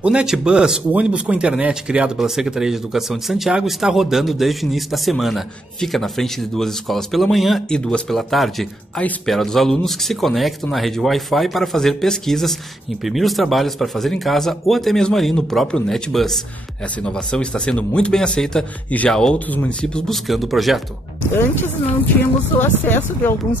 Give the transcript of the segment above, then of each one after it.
O NetBus, o ônibus com internet criado pela Secretaria de Educação de Santiago, está rodando desde o início da semana. Fica na frente de duas escolas pela manhã e duas pela tarde, à espera dos alunos que se conectam na rede Wi-Fi para fazer pesquisas, imprimir os trabalhos para fazer em casa ou até mesmo ali no próprio NetBus. Essa inovação está sendo muito bem aceita e já há outros municípios buscando o projeto. Antes não tínhamos o acesso de alguns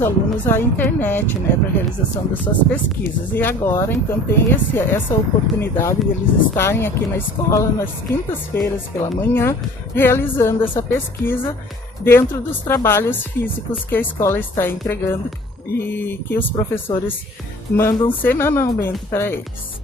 alunos à internet, né, para a realização das suas pesquisas. E agora, então, tem esse, essa oportunidade deles eles estarem aqui na escola nas quintas-feiras pela manhã, realizando essa pesquisa dentro dos trabalhos físicos que a escola está entregando e que os professores mandam semanalmente para eles.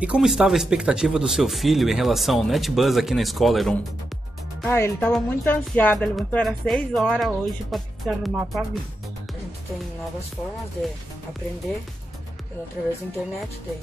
E como estava a expectativa do seu filho em relação ao NetBuzz aqui na escola? Ah, ele estava muito ansiado, ele levantou, era 6 horas hoje para se arrumar para vir. A gente tem novas formas de aprender através da internet, daí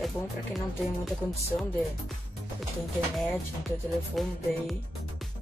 é bom para quem não tem muita condição de, de ter internet, não ter telefone, daí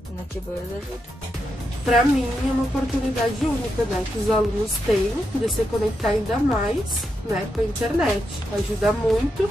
o NetBus ajuda. Para mim é uma oportunidade única, né, que os alunos têm de se conectar ainda mais, né, com a internet. Ajuda muito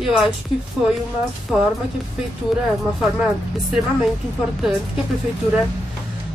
e eu acho que foi uma forma que a prefeitura, uma forma extremamente importante que a prefeitura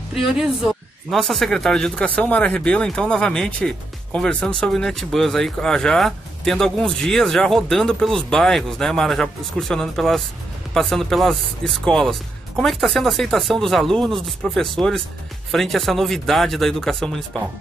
priorizou. Nossa secretária de Educação, Mara Rebelo, então novamente conversando sobre o NetBus aí já tendo alguns dias já rodando pelos bairros, né, Mara? Já excursionando pelas. passando pelas escolas. Como é que está sendo a aceitação dos alunos, dos professores, frente a essa novidade da educação municipal?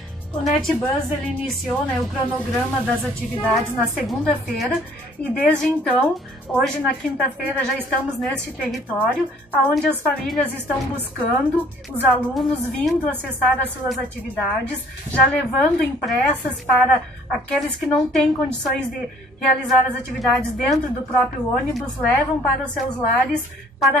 O NetBus ele iniciou né, o cronograma das atividades na segunda-feira e desde então, hoje na quinta-feira, já estamos neste território, onde as famílias estão buscando os alunos vindo acessar as suas atividades, já levando impressas para aqueles que não têm condições de realizar as atividades dentro do próprio ônibus, levam para os seus lares para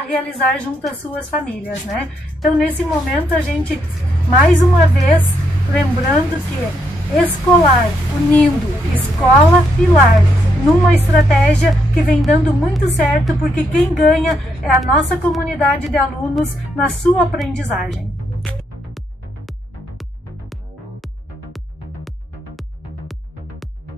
realizar junto às suas famílias, né? Então, nesse momento, a gente, mais uma vez, lembrando que escolar, unindo escola e lar, numa estratégia que vem dando muito certo, porque quem ganha é a nossa comunidade de alunos na sua aprendizagem.